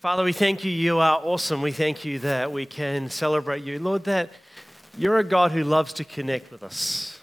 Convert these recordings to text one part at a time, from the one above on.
Father, we thank you. You are awesome. We thank you that we can celebrate you. Lord, that you're a God who loves to connect with us,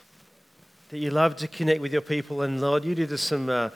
that you love to connect with your people. And Lord, you did some, uh,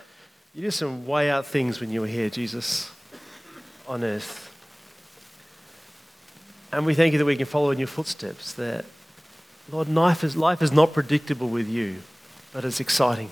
you did some way out things when you were here, Jesus, on earth. And we thank you that we can follow in your footsteps, that, Lord, life is, life is not predictable with you, but it's exciting.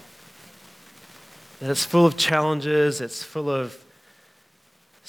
That it's full of challenges, it's full of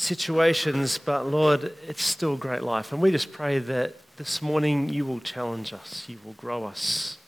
situations, but Lord, it's still great life. And we just pray that this morning you will challenge us, you will grow us,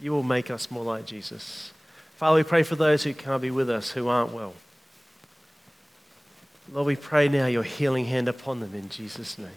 you will make us more like Jesus. Father, we pray for those who can't be with us, who aren't well. Lord, we pray now your healing hand upon them in Jesus' name.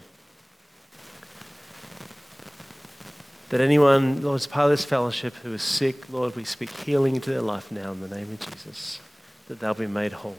That anyone, Lord, as part of this fellowship who is sick, Lord, we speak healing into their life now in the name of Jesus, that they'll be made whole.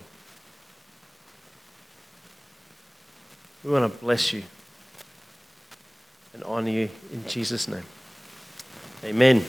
We want to bless you and honor you in Jesus' name. Amen.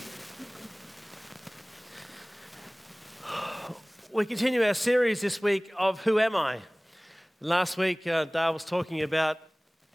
We continue our series this week of Who Am I? Last week, uh, Dale was talking about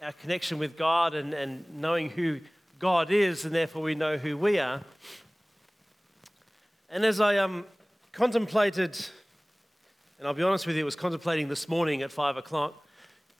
our connection with God and, and knowing who God is, and therefore we know who we are. And as I um, contemplated, and I'll be honest with you, I was contemplating this morning at five o'clock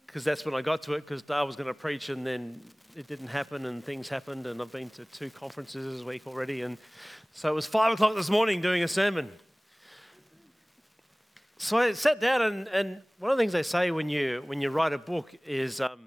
because that's when I got to it, because Dale was going to preach, and then it didn't happen, and things happened, and I've been to two conferences this week already, and so it was five o'clock this morning doing a sermon. So I sat down, and, and one of the things they say when you when you write a book is um,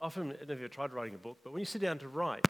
often, I don't know if you've tried writing a book, but when you sit down to write,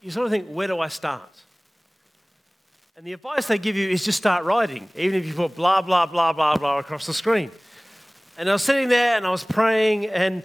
you sort of think, where do I start? And the advice they give you is just start writing, even if you put blah, blah, blah, blah, blah across the screen. And I was sitting there and I was praying and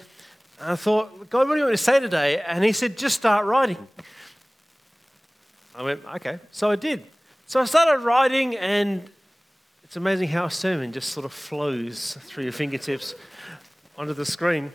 I thought, God, what do you want me to say today? And he said, just start writing. I went, okay. So I did. So I started writing and it's amazing how a sermon just sort of flows through your fingertips onto the screen,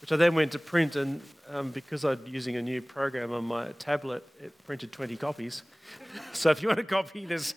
which I then went to print. And um, because I'm using a new program on my tablet, it printed 20 copies. so if you want a copy, there's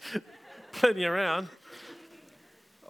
plenty around.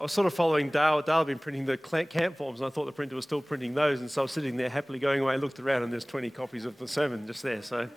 I was sort of following Dale. Dale had been printing the camp forms, and I thought the printer was still printing those. And so I was sitting there happily going away, I looked around, and there's 20 copies of the sermon just there. So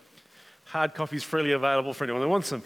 hard copies freely available for anyone that wants them.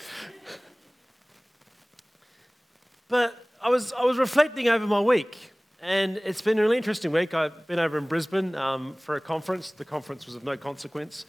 But I was, I was reflecting over my week, and it's been a really interesting week. I've been over in Brisbane um, for a conference. The conference was of no consequence,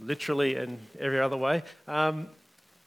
literally and every other way. Um,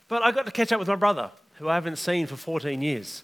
but I got to catch up with my brother, who I haven't seen for 14 years.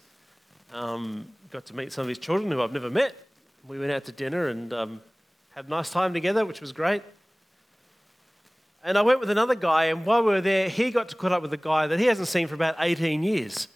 Um, got to meet some of his children who I've never met. We went out to dinner and um, had a nice time together, which was great. And I went with another guy, and while we were there, he got to caught up with a guy that he hasn't seen for about 18 years,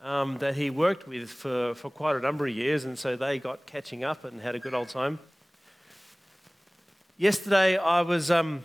um, that he worked with for, for quite a number of years, and so they got catching up and had a good old time. Yesterday, I was um,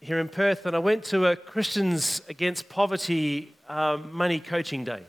here in Perth, and I went to a Christians Against Poverty um, money coaching day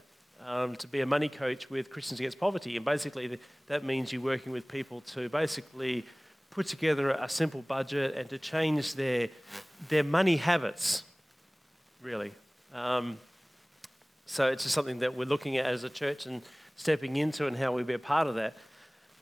um, to be a money coach with Christians Against Poverty. And basically, that means you're working with people to basically put together a simple budget and to change their, their money habits, really. Um, so it's just something that we're looking at as a church and stepping into and how we be a part of that.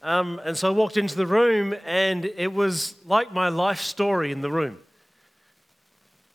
Um, and so I walked into the room, and it was like my life story in the room.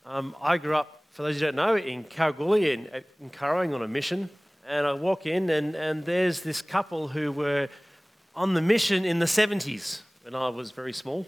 Um, I grew up, for those who don't know, in Kalgoorlie, in, in Kurrawang on a mission and I walk in, and, and there's this couple who were on the mission in the 70s when I was very small.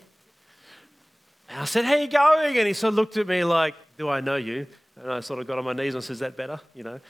And I said, How you going? And he sort of looked at me like, Do I know you? And I sort of got on my knees and said, Is that better? You know.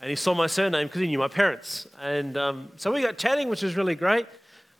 and he saw my surname because he knew my parents. And um, so we got chatting, which was really great.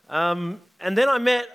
Um, and then I met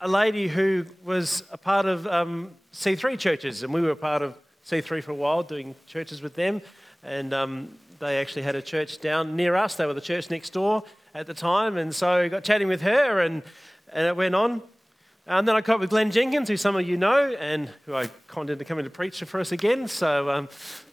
a lady who was a part of um, C3 churches, and we were a part of C3 for a while, doing churches with them and um, they actually had a church down near us. They were the church next door at the time, and so I got chatting with her, and, and it went on. And then I caught with Glenn Jenkins, who some of you know, and who I contacted to come in to preach for us again. So um,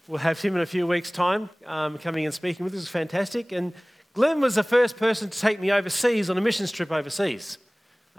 we'll have him in a few weeks' time um, coming and speaking with us. It was fantastic. And Glenn was the first person to take me overseas on a missions trip overseas.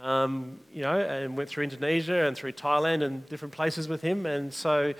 Um, you know, and went through Indonesia and through Thailand and different places with him. And so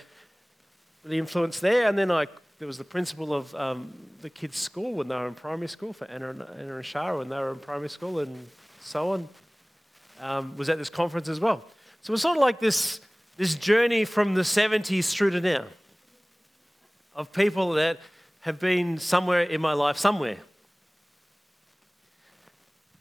the influence there. And then I there was the principal of um, the kids' school when they were in primary school for Anna and, Anna and Shara when they were in primary school and so on. Um, was at this conference as well. So it was sort of like this, this journey from the 70s through to now of people that have been somewhere in my life, somewhere.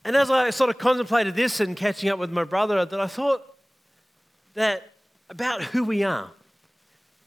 And as I sort of contemplated this and catching up with my brother, that I thought that about who we are.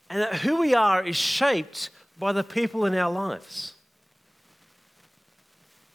And that who we are is shaped by the people in our lives.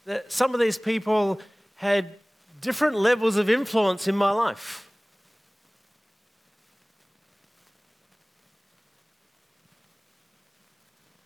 That some of these people had different levels of influence in my life.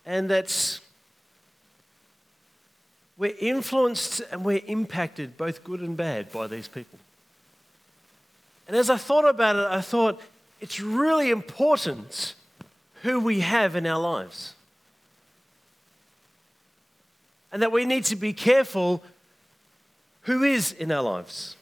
And that's we're influenced and we're impacted, both good and bad, by these people. And as I thought about it, I thought it's really important who we have in our lives. And that we need to be careful who is in our lives.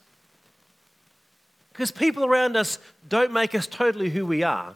Because people around us don't make us totally who we are.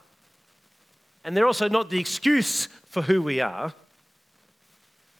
And they're also not the excuse for who we are.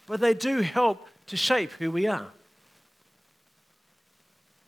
But they do help to shape who we are.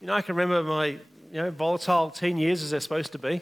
You know, I can remember my you know, volatile teen years as they're supposed to be. I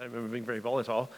don't remember being very volatile.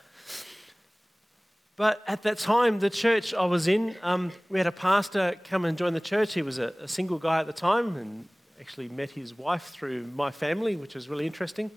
But at that time, the church I was in, um, we had a pastor come and join the church. He was a, a, single guy at the time and actually met his wife through my family, which was really interesting.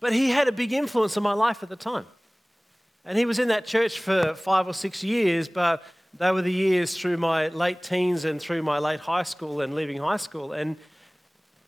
But he had a big influence on my life at the time. And he was in that church for five or six years, but they were the years through my late teens and through my late high school and leaving high school. And,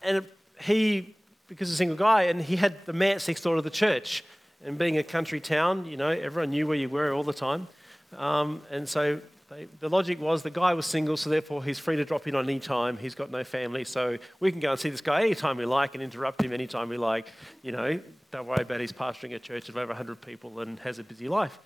and he, because he's a single guy, and he had the manse next door to the church. And being a country town, you know, everyone knew where you were all the time. Um, and so they, the logic was the guy was single, so therefore he's free to drop in on any time. He's got no family, so we can go and see this guy anytime we like and interrupt him anytime we like. You know, don't worry about he's pastoring a church of over 100 people and has a busy life.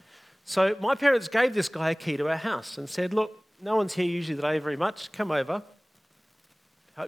So my parents gave this guy a key to our house and said, Look, no one's here usually today very much. Come over.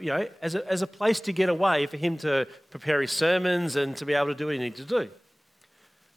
You know, as a, as a place to get away for him to prepare his sermons and to be able to do what he needed to do.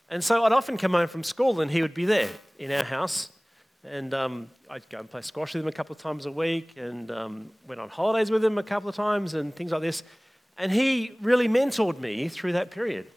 And so I'd often come home from school and he would be there in our house. And um, I'd go and play squash with him a couple of times a week and um, went on holidays with him a couple of times and things like this. And he really mentored me through that period.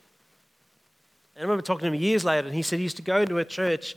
And I remember talking to him years later, and he said he used to go into a church.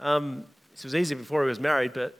Um, this was easy before he was married, but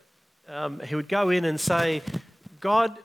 um, he would go in and say, God,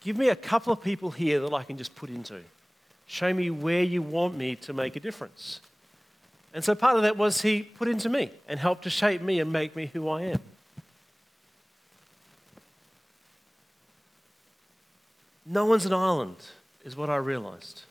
give me a couple of people here that I can just put into. Show me where you want me to make a difference. And so part of that was he put into me and helped to shape me and make me who I am. No one's an island, is what I realized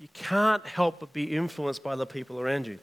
you can't help but be influenced by the people around you.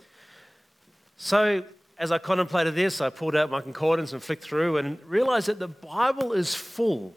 So, as I contemplated this, I pulled out my concordance and flicked through and realized that the Bible is full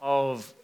of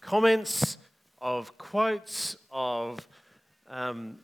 comments, of quotes, of um,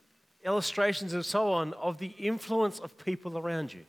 illustrations, and so on of the influence of people around you.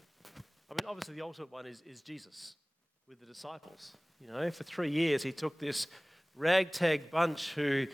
I mean, obviously, the ultimate one is, is Jesus with the disciples. You know, for three years, he took this ragtag bunch who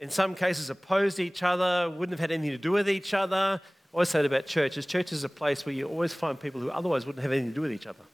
in some cases opposed each other, wouldn't have had anything to do with each other. I always say about churches church is a place where you always find people who otherwise wouldn't have anything to do with each other.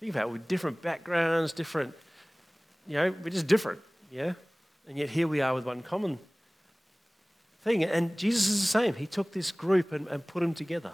Think about it, with different backgrounds, different, you know, we're just different, yeah? And yet here we are with one common thing. And Jesus is the same. He took this group and, and put them together.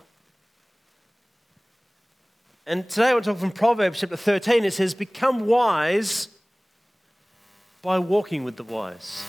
And today I want to talk from Proverbs chapter 13. It says, Become wise by walking with the wise.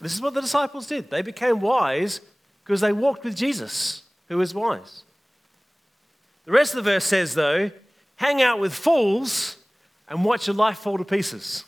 This is what the disciples did. They became wise because they walked with Jesus, who is wise. The rest of the verse says, though, hang out with fools and watch your life fall to pieces.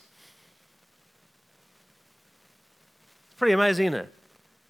It's pretty amazing, isn't it?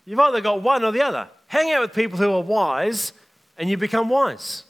You've either got one or the other. Hang out with people who are wise and you become wise.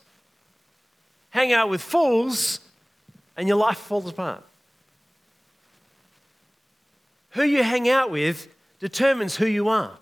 Hang out with fools and your life falls apart. Who you hang out with determines who you are.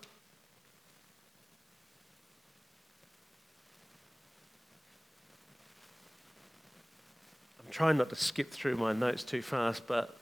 I'm trying not to skip through my notes too fast, but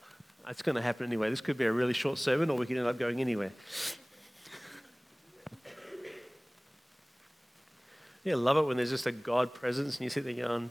it's going to happen anyway. This could be a really short sermon, or we could end up going anywhere. Yeah, love it when there's just a God presence and you sit there going,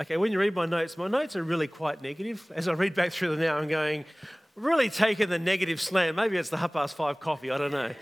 okay, when you read my notes, my notes are really quite negative. As I read back through them now, I'm going, really taking the negative slant. Maybe it's the half past five coffee, I don't know.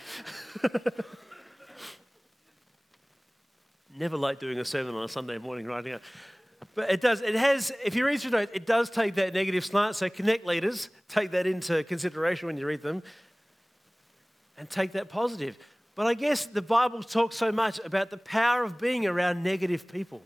Never like doing a sermon on a Sunday morning writing out. But it does, it has, if you read through notes, it does take that negative slant. So connect leaders, take that into consideration when you read them and take that positive. But I guess the Bible talks so much about the power of being around negative people.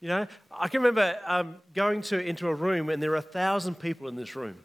You know, I can remember um, going to, into a room and there were a thousand people in this room.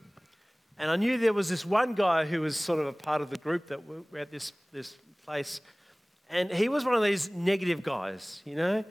And I knew there was this one guy who was sort of a part of the group that were at this, this place. And he was one of these negative guys, you know.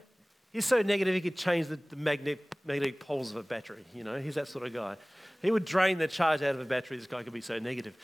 He's so negative he could change the, the magnetic, magnetic poles of a battery, you know. He's that sort of guy. He would drain the charge out of a battery. This guy could be so negative.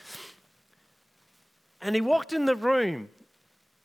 And he walked in the room,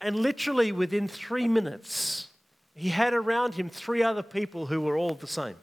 and literally within three minutes, he had around him three other people who were all the same.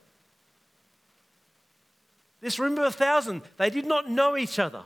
This room of a thousand, they did not know each other.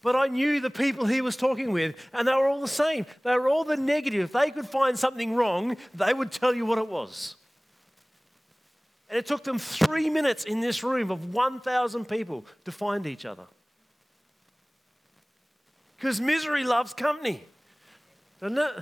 But I knew the people he was talking with, and they were all the same. They were all the negative. If they could find something wrong, they would tell you what it was. And it took them three minutes in this room of 1,000 people to find each other. Because misery loves company, doesn't it?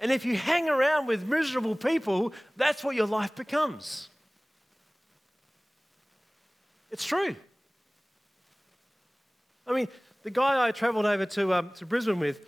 And if you hang around with miserable people, that's what your life becomes. It's true. I mean, the guy I traveled over to, um, to Brisbane with,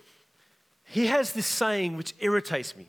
he has this saying which irritates me.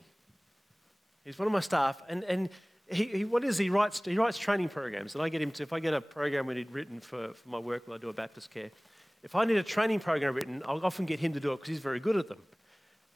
He's one of my staff, and, and he, he, what is he writes? He writes training programs, and I get him to. If I get a program when he'd written for, for my work when I do a Baptist care, if I need a training program written, I'll often get him to do it because he's very good at them.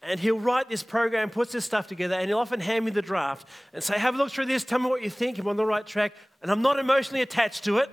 And he'll write this program, puts this stuff together, and he'll often hand me the draft and say, Have a look through this, tell me what you think, I'm on the right track, and I'm not emotionally attached to it.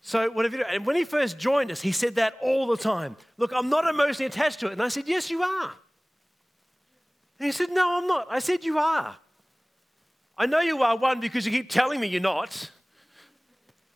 So, whatever you do. And when he first joined us, he said that all the time. Look, I'm not emotionally attached to it. And I said, Yes, you are. And he said, No, I'm not. I said, You are. I know you are, one, because you keep telling me you're not.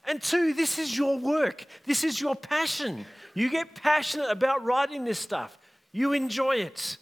And two, this is your work, this is your passion. You get passionate about writing this stuff, you enjoy it.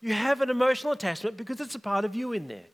You have an emotional attachment because it's a part of you in there.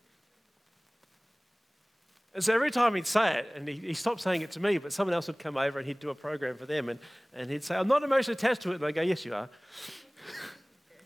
And so every time he'd say it, and he, he, stopped saying it to me, but someone else would come over and he'd do a program for them, and, and he'd say, I'm not emotionally attached to it. And I go, Yes, you are.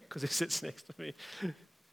Because he sits next to me.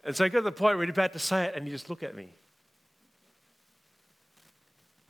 And so I got to the point where he'd about to say it, and he just look at me.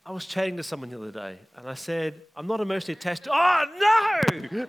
I was chatting to someone the other day, and I said, I'm not emotionally attached to. Oh, no!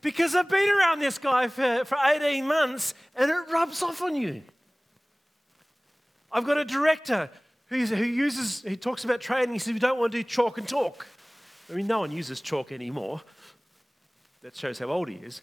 because I've been around this guy for, for 18 months, and it rubs off on you. I've got a director who uses, he talks about training. He says, we don't want to do chalk and talk. I mean, no one uses chalk anymore. That shows how old he is,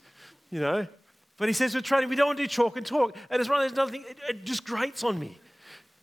you know. But he says, with training, we don't want to do chalk and talk. And it's one of those another thing, it, it just grates on me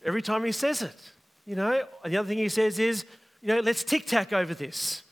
every time he says it, you know. And the other thing he says is, you know, let's tic tac over this.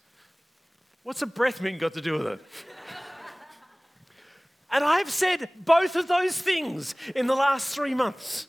What's a breath mint got to do with it? and I've said both of those things in the last three months.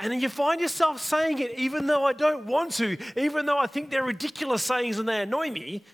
And you find yourself saying it even though I don't want to, even though I think they're ridiculous sayings and they annoy me.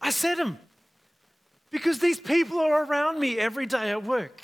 I said them because these people are around me every day at work.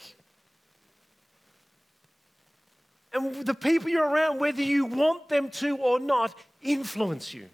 And the people you're around, whether you want them to or not, influence you.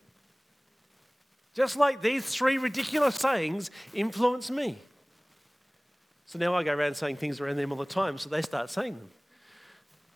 Just like these three ridiculous sayings influence me. So now I go around saying things around them all the time, so they start saying them.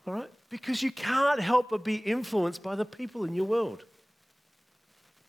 All right? Because you can't help but be influenced by the people in your world.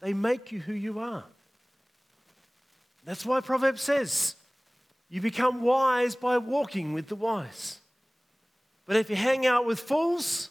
They make you who you are. That's why Proverbs says, you become wise by walking with the wise. But if you hang out with fools,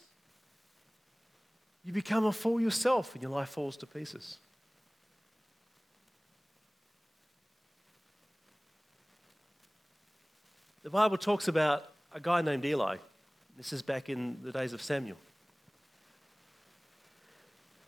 you become a fool yourself and your life falls to pieces. The Bible talks about a guy named Eli. This is back in the days of Samuel.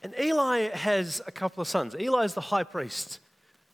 And Eli has a couple of sons. Eli is the high priest.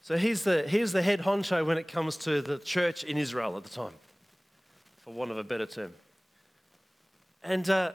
So he's the, he's the head honcho when it comes to the church in Israel at the time, for want of a better term. And uh,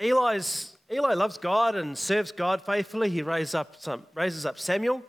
Eli's, Eli loves God and serves God faithfully. He raises up, some, raises up Samuel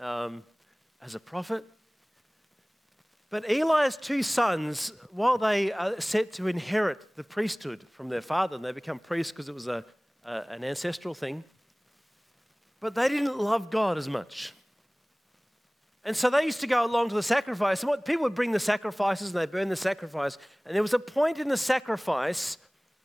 um, as a prophet. But Eli's two sons, while they are set to inherit the priesthood from their father, and they become priests because it was a, a, an ancestral thing, but they didn't love God as much. And so they used to go along to the sacrifice, and what people would bring the sacrifices and they burn the sacrifice. And there was a point in the sacrifice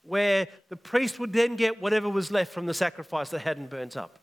where the priest would then get whatever was left from the sacrifice that hadn't burnt up.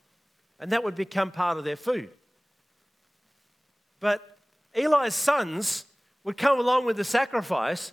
And that would become part of their food. But Eli's sons would come along with the sacrifice,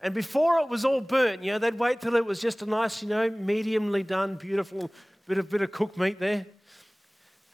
and before it was all burnt, you know, they'd wait till it was just a nice, you know, mediumly done, beautiful bit of, bit of cooked meat there.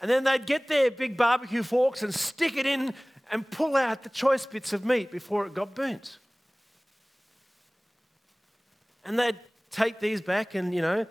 And then they'd get their big barbecue forks and stick it in and pull out the choice bits of meat before it got burnt. And they'd take these back and, you know,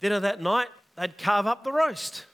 dinner that night, they'd carve up the roast.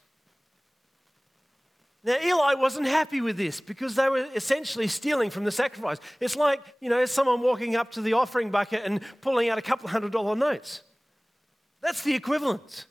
Now, Eli wasn't happy with this because they were essentially stealing from the sacrifice. It's like, you know, someone walking up to the offering bucket and pulling out a couple hundred dollar notes. That's the equivalent.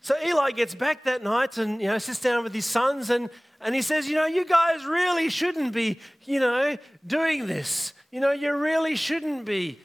So Eli gets back that night and, you know, sits down with his sons and, and he says, you know, you guys really shouldn't be, you know, doing this. You know, you really shouldn't be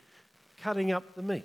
cutting up the meat.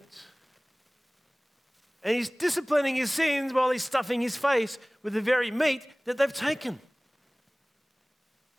And he's disciplining his sins while he's stuffing his face with the very meat that they've taken.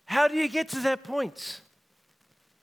How do you get to that point?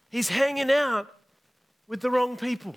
He's hanging out with the wrong people.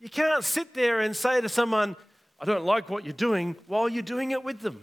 You can't sit there and say to someone, I don't like what you're doing, while you're doing it with them.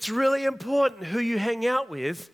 It's really important who you hang out with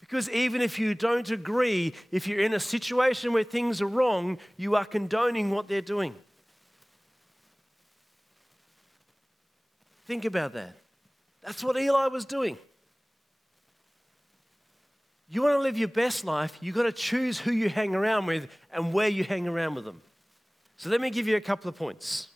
because even if you don't agree, if you're in a situation where things are wrong, you are condoning what they're doing. Think about that. That's what Eli was doing. You want to live your best life, you've got to choose who you hang around with and where you hang around with them. So let me give you a couple of points.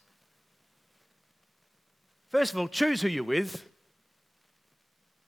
First of all, choose who you're with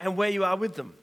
and where you are with them.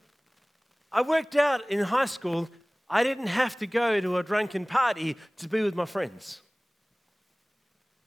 I worked out in high school, I didn't have to go to a drunken party to be with my friends.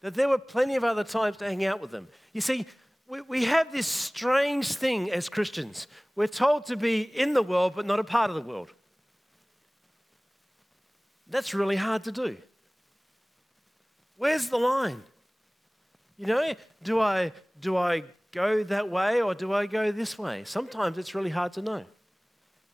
That there were plenty of other times to hang out with them. You see, we, we have this strange thing as Christians. We're told to be in the world, but not a part of the world. That's really hard to do. Where's the line? You know, do I, do I go that way or do I go this way? Sometimes it's really hard to know.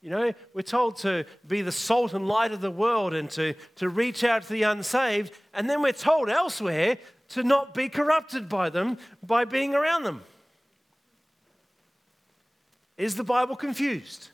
You know, we're told to be the salt and light of the world and to, to reach out to the unsaved, and then we're told elsewhere to not be corrupted by them by being around them. Is the Bible confused?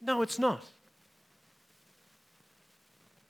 No, it's not.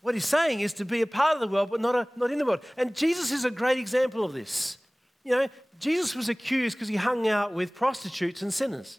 What he's saying is to be a part of the world, but not, a, not in the world. And Jesus is a great example of this. You know, Jesus was accused because he hung out with prostitutes and sinners.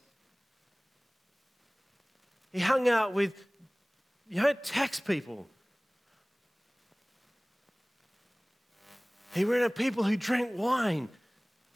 He hung out with, you know, tax people. He ran into people who drank wine,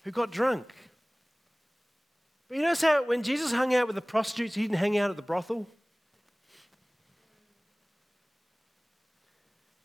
who got drunk. But you notice how when Jesus hung out with the prostitutes, he didn't hang out at the brothel?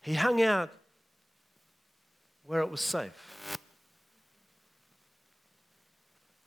He hung out where it was safe.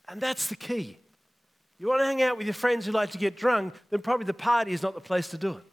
And that's the key. You want to hang out with your friends who like to get drunk, then probably the party is not the place to do it.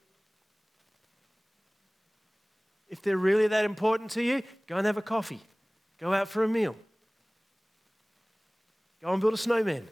If they're really that important to you, go and have a coffee. Go out for a meal. Go and build a snowman.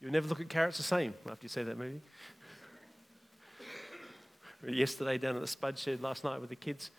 You'll never look at carrots the same after you see that movie. Yesterday down at the spud shed last night with the kids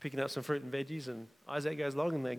picking up some fruit and veggies, and Isaac goes along and they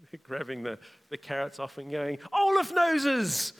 grabbing the, the carrots off and going, Olaf noses!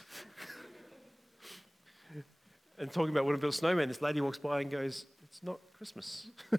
and talking about what to build a snowman, this lady walks by and goes, It's not Christmas.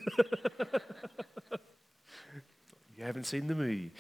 you haven't seen the movie.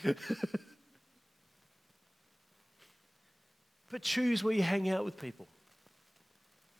but choose where you hang out with people.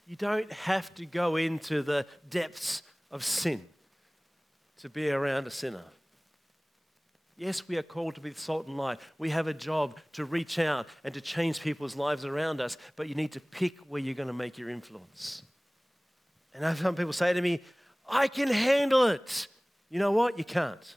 You don't have to go into the depths of sin to be around a sinner. Yes, we are called to be salt and light. We have a job to reach out and to change people's lives around us, but you need to pick where you're going to make your influence. And I've some people say to me, I can handle it. You know what? You can't.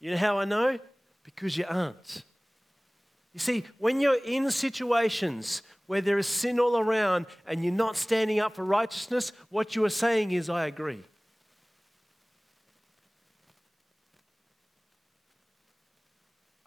You know how I know? Because you aren't. You see, when you're in situations where there is sin all around and you're not standing up for righteousness, what you are saying is, I agree.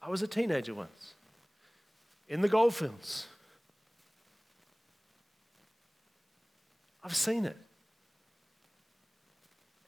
I was a teenager once in the goldfields. I've seen it.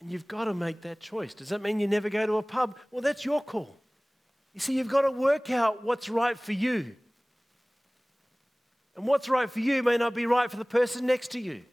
And you've got to make that choice. Does that mean you never go to a pub? Well, that's your call. You see, you've got to work out what's right for you. And what's right for you may not be right for the person next to you.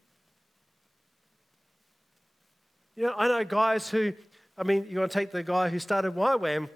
You know, I know guys who, I mean, you want to take the guy who started YWAM,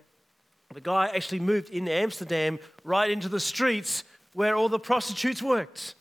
the guy actually moved in Amsterdam right into the streets where all the prostitutes worked.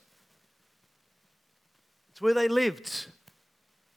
It's where they lived.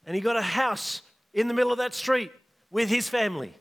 And he got a house in the middle of that street with his family.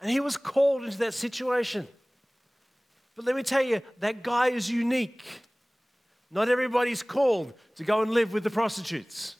And he was called into that situation. But let me tell you, that guy is unique. Not everybody's called to go and live with the prostitutes.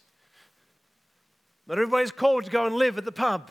Not everybody's called to go and live at the pub.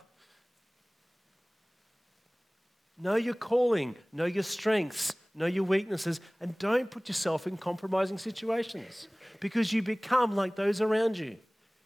Know your calling, know your strengths, know your weaknesses, and don't put yourself in compromising situations because you become like those around you.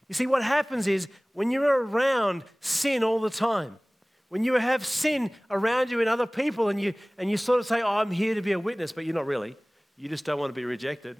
You see, what happens is when you're around sin all the time, when you have sin around you and other people, and you, and you sort of say, Oh, I'm here to be a witness, but you're not really. You just don't want to be rejected.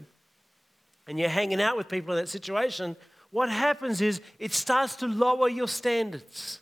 And you're hanging out with people in that situation, what happens is it starts to lower your standards.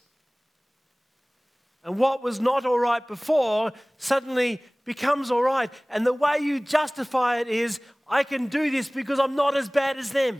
And what was not all right before suddenly becomes all right. And the way you justify it is, I can do this because I'm not as bad as them.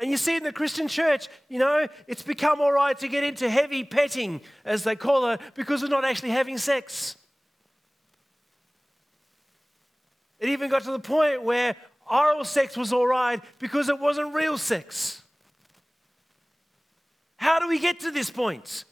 And you see in the Christian church, you know, it's become all right to get into heavy petting, as they call it, because we're not actually having sex. It even got to the point where oral sex was all right because it wasn't real sex. How do we get to this point?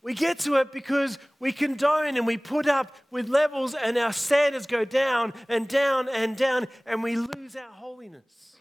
We get to it because we condone and we put up with levels, and our standards go down and down and down, and we lose our holiness.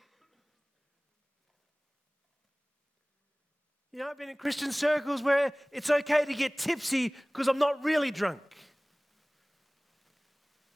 You know, I've been in Christian circles where it's okay to get tipsy because I'm not really drunk.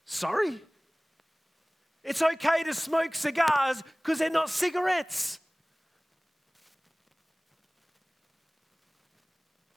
Sorry. It's okay to smoke cigars because they're not cigarettes.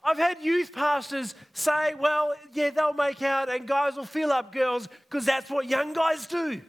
I've had youth pastors say, well, yeah, they'll make out and guys will fill up girls because that's what young guys do.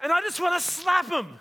And I just want to slap them.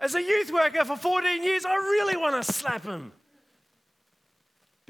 As a youth worker for 14 years, I really want to slap him.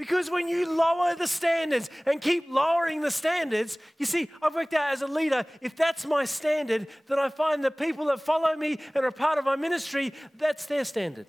Because when you lower the standards and keep lowering the standards, you see, I've worked out as a leader, if that's my standard, then I find the people that follow me and are part of my ministry, that's their standard.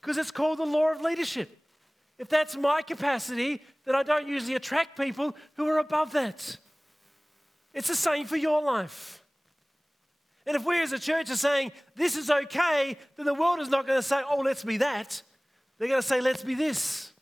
Because it's called the law of leadership. If that's my capacity, then I don't usually attract people who are above that. It's the same for your life. And if we as a church are saying this is okay, then the world is not going to say, oh, let's be that. They're going to say, let's be this.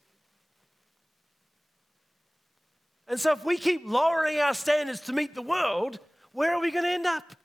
And so if we keep lowering our standards to meet the world, where are we going to end up?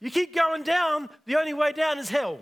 You keep going down, the only way down is hell.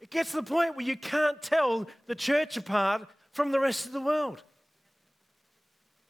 It gets to the point where you can't tell the church apart from the rest of the world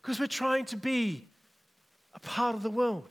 because we're trying to be a part of the world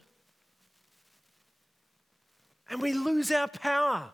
and we lose our power.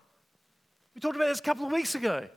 We talked about this a couple of weeks ago.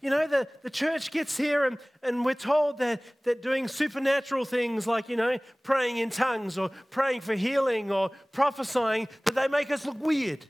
You know, the, the church gets here and, and we're told that, that doing supernatural things like, you know, praying in tongues or praying for healing or prophesying, that they make us look weird.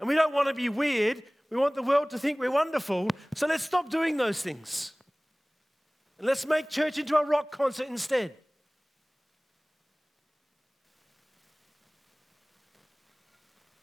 And we don't want to be weird. We want the world to think we're wonderful. So let's stop doing those things. And let's make church into a rock concert instead.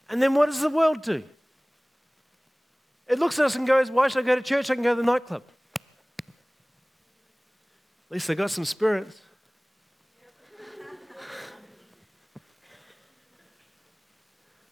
And then what does the world do? It looks at us and goes, Why should I go to church? I can go to the nightclub. At least they got some spirits.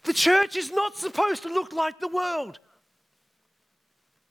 the church is not supposed to look like the world.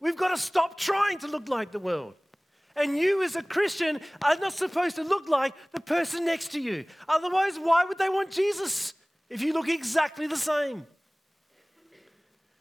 We've got to stop trying to look like the world. And you, as a Christian, are not supposed to look like the person next to you. Otherwise, why would they want Jesus if you look exactly the same?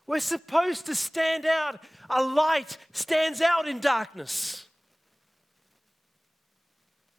We're supposed to stand out. A light stands out in darkness.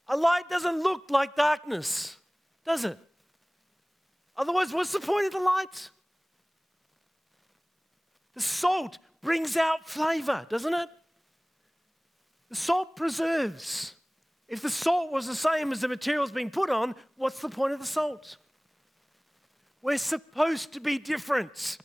A light doesn't look like darkness, does it? Otherwise, what's the point of the light? The salt brings out flavor, doesn't it? The salt preserves. If the salt was the same as the materials being put on, what's the point of the salt? We're supposed to be different.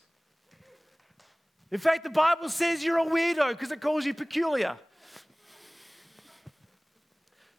In fact, the Bible says you're a weirdo because it calls you peculiar.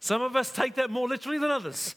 Some of us take that more literally than others.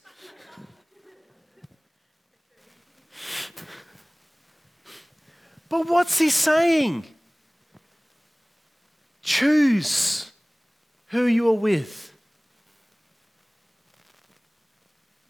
but what's he saying? Choose who you are with.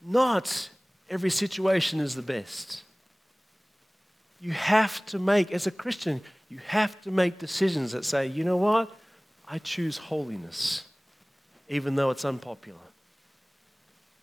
Not every situation is the best. You have to make, as a Christian, you have to make decisions that say, you know what? I choose holiness, even though it's unpopular.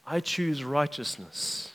I choose righteousness,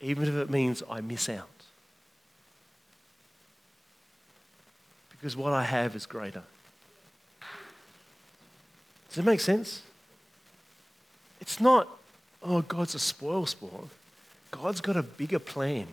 even if it means I miss out. Because what I have is greater. Does it make sense? It's not, oh, God's a spoil sport. God's got a bigger plan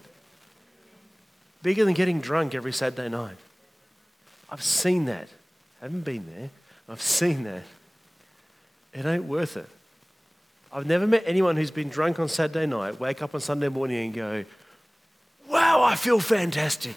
bigger than getting drunk every Saturday night. I've seen that. Haven't been there. I've seen that. It ain't worth it. I've never met anyone who's been drunk on Saturday night, wake up on Sunday morning and go, Wow, I feel fantastic.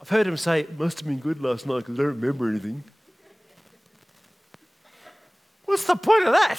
I've heard him say, It must have been good last night because I don't remember anything. What's the point of that?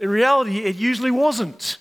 In reality, it usually wasn't.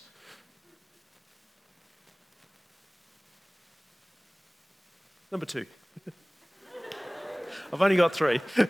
Number two. I've only got three.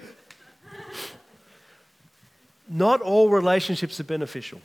Not all relationships are beneficial.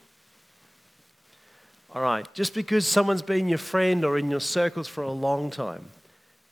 All right, just because someone's been your friend or in your circles for a long time,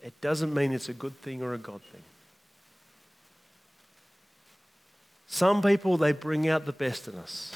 it doesn't mean it's a good thing or a God thing. Some people, they bring out the best in us,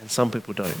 and some people don't.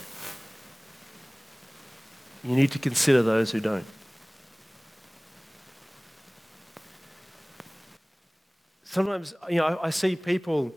You need to consider those who don't. Sometimes, you know, I see people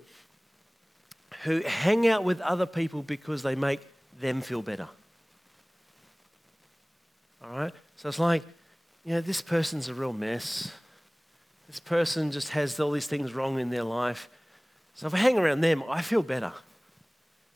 who hang out with other people because they make them feel better. All right? So it's like, you know, this person's a real mess. This person just has all these things wrong in their life. So if I hang around them, I feel better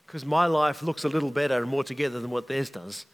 because my life looks a little better and more together than what theirs does.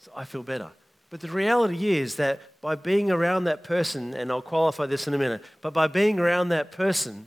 So I feel better. But the reality is that by being around that person, and I'll qualify this in a minute, but by being around that person,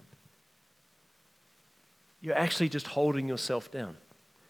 you're actually just holding yourself down.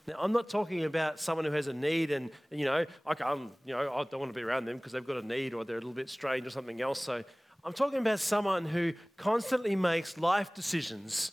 Now, I'm not talking about someone who has a need and, you know, okay, I'm, um, you know, I don't want to be around them because they've got a need or they're a little bit strange or something else. So I'm talking about someone who constantly makes life decisions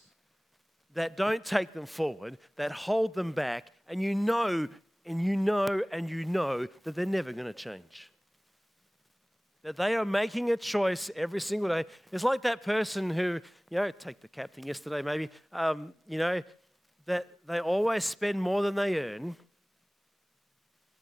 that don't take them forward, that hold them back, and you know and you know and you know that they're never going to change. That they are making a choice every single day. It's like that person who, you know, take the captain yesterday maybe, um, you know, that they always spend more than they earn.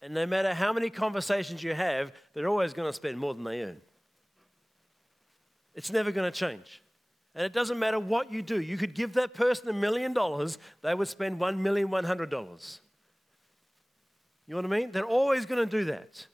And no matter how many conversations you have, they're always going to spend more than they earn. It's never going to change. And it doesn't matter what you do. You could give that person a million dollars, they would spend one million one hundred dollars. You know what I mean? They're always going to do that.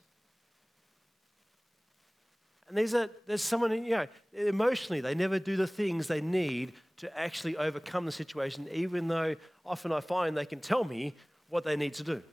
And there's, a, there's someone, you know, emotionally, they never do the things they need to actually overcome the situation, even though often I find they can tell me what they need to do.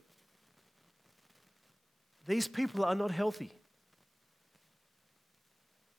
These people are not healthy.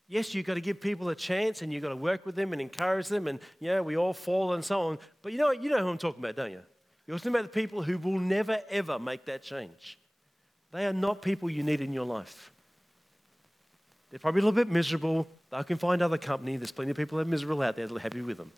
Yes, you've got to give people a chance and you've got to work with them and encourage them, and yeah, we all fall and so on. But you know, you know who I'm talking about, don't you? You're talking about the people who will never, ever make that change. They are not people you need in your life. They're probably a little bit miserable. They can find other company. There's plenty of people that are miserable out there that are happy with them.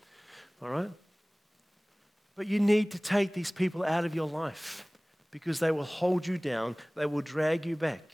All right? But you need to take these people out of your life because they will hold you down, they will drag you back.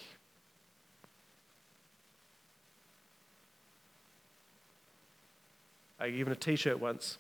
I him a t shirt once.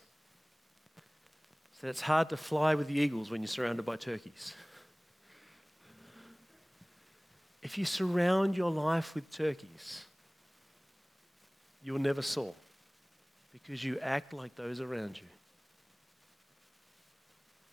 Said it's hard to fly with the eagles when you're surrounded by turkeys. If you surround your life with turkeys, you'll never soar because you act like those around you.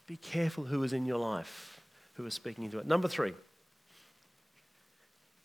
Be careful who is in your life, who is speaking into it. Number three,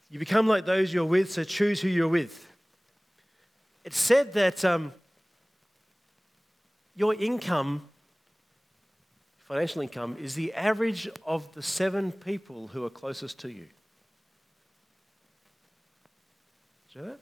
you become like those you're with, so choose who you're with. It's said that um, your income, financial income, is the average of the seven people who are closest to you. Do you know that?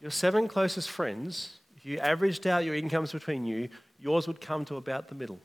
Your seven closest friends, if you averaged out your incomes between you, yours would come to about the middle.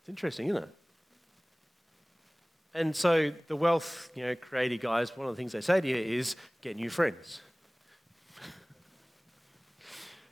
It's interesting, isn't it? And so the wealth, you know, creative guys, one of the things they say to you is get new friends.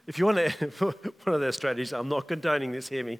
If you want to, one of their strategies, I'm not condoning this, hear me,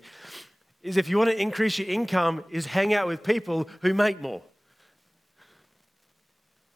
is if you want to increase your income, is hang out with people who make more.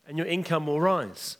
And your income will rise.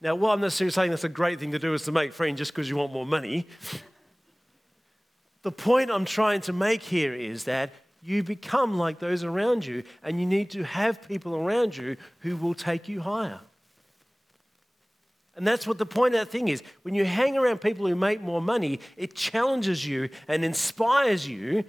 Now, what I'm necessarily saying that's a great thing to do is to make friends just because you want more money. the point I'm trying to make here is that you become like those around you, and you need to have people around you who will take you higher. And that's what the point of that thing is. When you hang around people who make more money, it challenges you and inspires you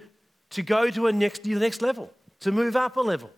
to go to a next, the next level, to move up a level.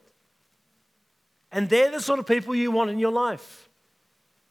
And they're the sort of people you want in your life.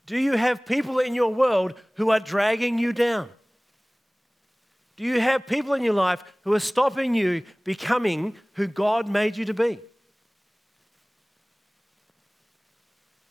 Do you have people in your world who are dragging you down? Do you have people in your life who are stopping you becoming who God made you to be?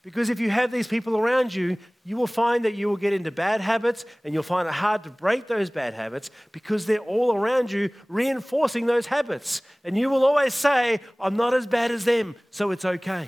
Because if you have these people around you, you will find that you will get into bad habits and you'll find it hard to break those bad habits because they're all around you reinforcing those habits. And you will always say, I'm not as bad as them, so it's okay.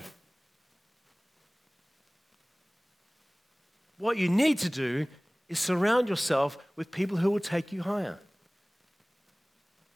What you need to do is surround yourself with people who will take you higher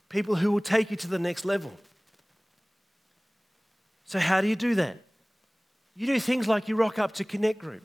people who will take you to the next level. So, how do you do that? You do things like you rock up to Connect Group.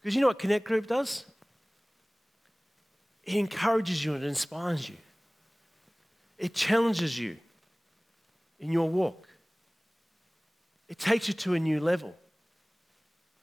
Because you know what Connect Group does? It encourages you and it inspires you. It challenges you in your walk. It takes you to a new level.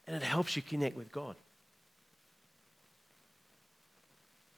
And it helps you connect with God.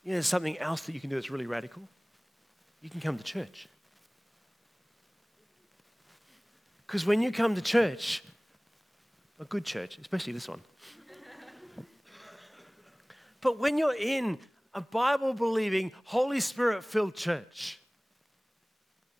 You know, there's something else that you can do that's really radical. You can come to church. Because when you come to church, a good church, especially this one, but when you're in a Bible believing, Holy Spirit filled church,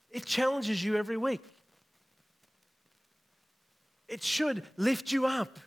it challenges you every week. It should lift you up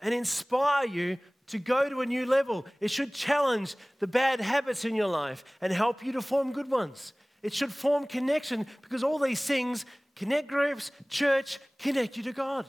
and inspire you to go to a new level. It should challenge the bad habits in your life and help you to form good ones. It should form connection because all these things, connect groups, church, connect you to God.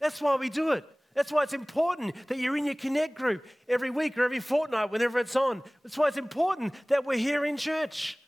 That's why we do it. That's why it's important that you're in your connect group every week or every fortnight, whenever it's on. That's why it's important that we're here in church.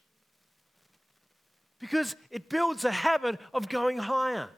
Because it builds a habit of going higher.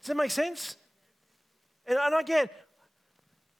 Does that make sense? And, and I get,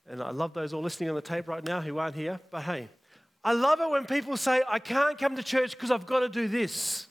and I love those all listening on the tape right now who aren't here, but hey, I love it when people say, I can't come to church because I've got to do this.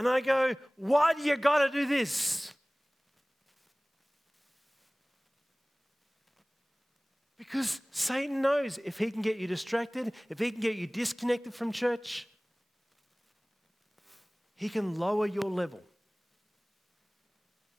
And I go, why do you got to do this? Because Satan knows if he can get you distracted, if he can get you disconnected from church, he can lower your level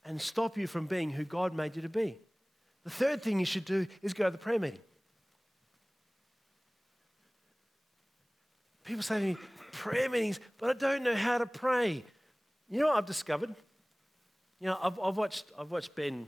and stop you from being who God made you to be. The third thing you should do is go to the prayer meeting. People say to me, prayer meetings, but I don't know how to pray. You know what I've discovered? You know, I've, I've, watched, I've watched Ben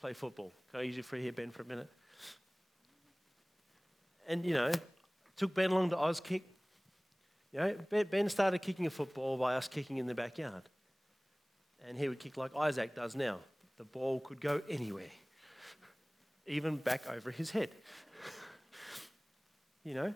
play football. Can I use you for here, Ben, for a minute? And, you know, took Ben along to Auskick. You know, Ben started kicking a football by us kicking in the backyard. And he would kick like Isaac does now. The ball could go anywhere even back over his head. you know?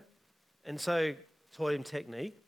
And so taught him technique.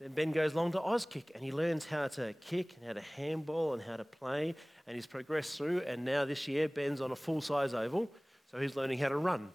Then Ben goes along to Auskick and he learns how to kick and how to handball and how to play. And he's progressed through. And now this year, Ben's on a full size oval. So he's learning how to run.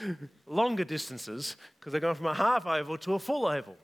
Longer distances because they're going from a half oval to a full oval.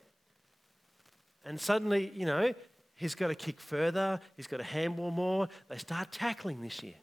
And suddenly, you know, he's got to kick further, he's got to handball more. They start tackling this year.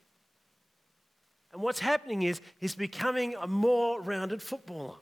And what's happening is he's becoming a more rounded footballer.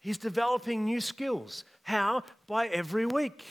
He's developing new skills. How? By every week.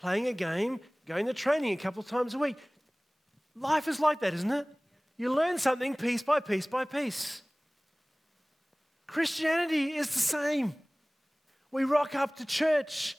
Playing a game, going to training a couple of times a week. Life is like that, isn't it? You learn something piece by piece by piece. Christianity is the same. We rock up to church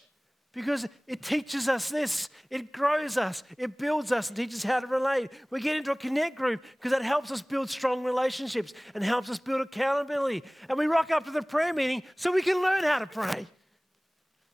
because it teaches us this. It grows us, it builds us, and teaches how to relate. We get into a connect group because that helps us build strong relationships and helps us build accountability. And we rock up to the prayer meeting so we can learn how to pray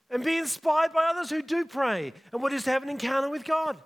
and be inspired by others who do pray and what is to have an encounter with God.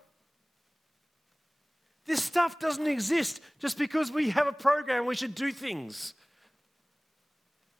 This stuff doesn't exist just because we have a program, we should do things.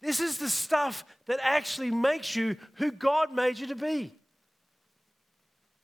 This is the stuff that actually makes you who God made you to be.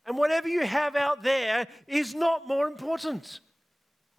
And whatever you have out there is not more important.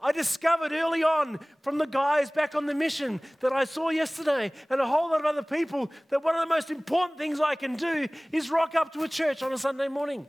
I discovered early on from the guys back on the mission that I saw yesterday and a whole lot of other people that one of the most important things I can do is rock up to a church on a Sunday morning.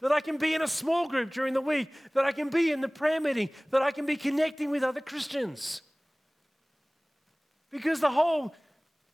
That I can be in a small group during the week, that I can be in the prayer meeting, that I can be connecting with other Christians. Because the whole,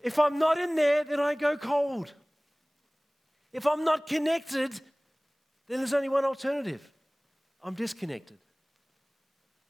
if I'm not in there, then I go cold. If I'm not connected, then there's only one alternative I'm disconnected.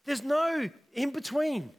There's no in between.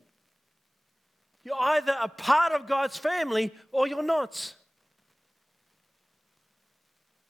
You're either a part of God's family or you're not.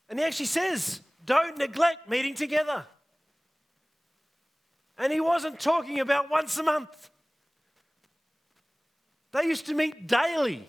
And he actually says, don't neglect meeting together. And he wasn't talking about once a month. They used to meet daily.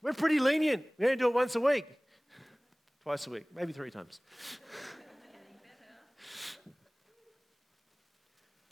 We're pretty lenient. We only do it once a week, twice a week, maybe three times.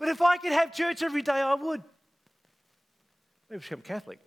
But if I could have church every day, I would. Maybe become Catholic.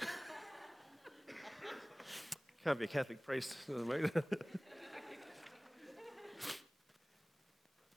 Can't be a Catholic priest.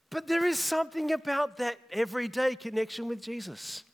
but there is something about that everyday connection with Jesus.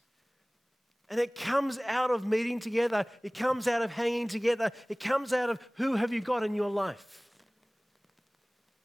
And it comes out of meeting together. It comes out of hanging together. It comes out of who have you got in your life.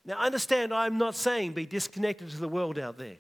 Now, understand, I'm not saying be disconnected to the world out there.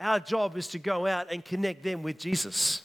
Our job is to go out and connect them with Jesus.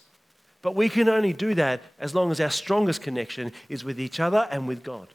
But we can only do that as long as our strongest connection is with each other and with God.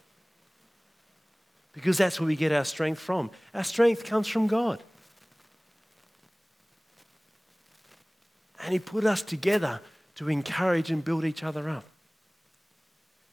Because that's where we get our strength from. Our strength comes from God. And He put us together to encourage and build each other up.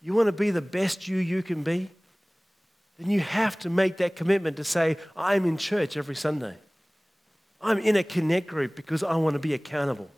You want to be the best you you can be? Then you have to make that commitment to say, I'm in church every Sunday. I'm in a connect group because I want to be accountable.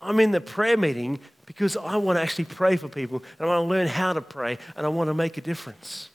I'm in the prayer meeting because I want to actually pray for people and I want to learn how to pray and I want to make a difference.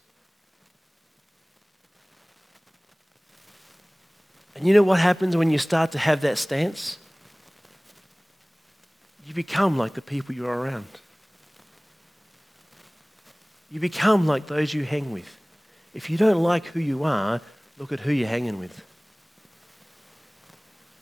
And you know what happens when you start to have that stance? You become like the people you're around. You become like those you hang with. If you don't like who you are, look at who you're hanging with.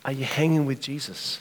Are you hanging with Jesus?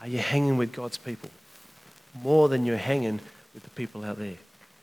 Are you hanging with God's people? More than you're hanging with the people out there.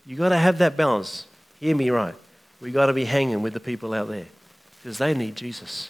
You've got to have that balance. Hear me right. We've got to be hanging with the people out there because they need Jesus.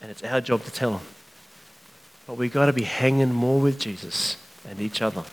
And it's our job to tell them. But we've got to be hanging more with Jesus and each other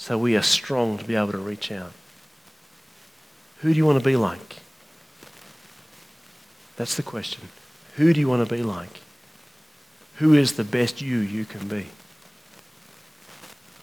so we are strong to be able to reach out. Who do you want to be like? That's the question. Who do you want to be like? Who is the best you you can be.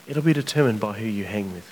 It'll be determined by who you hang with.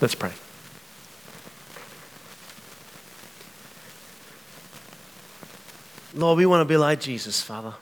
Let's pray. Lord, we want to be like Jesus, Father.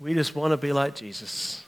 We just want to be like Jesus.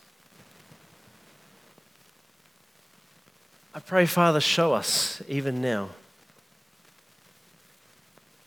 I pray, Father, show us even now.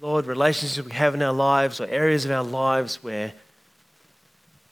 Lord, relationships we have in our lives or areas of our lives where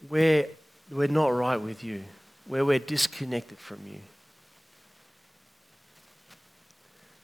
where we're not right with you, where we're disconnected from you,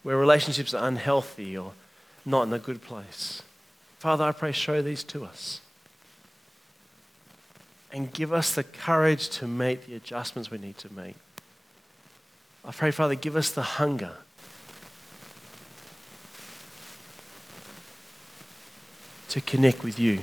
where relationships are unhealthy or not in a good place. Father, I pray, show these to us. And give us the courage to make the adjustments we need to make. I pray, Father, give us the hunger. To connect with you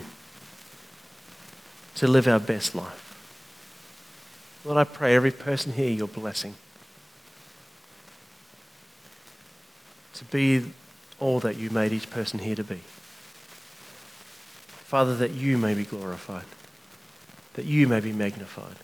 to live our best life. Lord, I pray every person here your blessing. To be all that you made each person here to be. Father, that you may be glorified, that you may be magnified.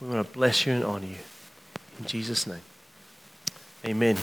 We want to bless you and honor you. In Jesus' name. Amen.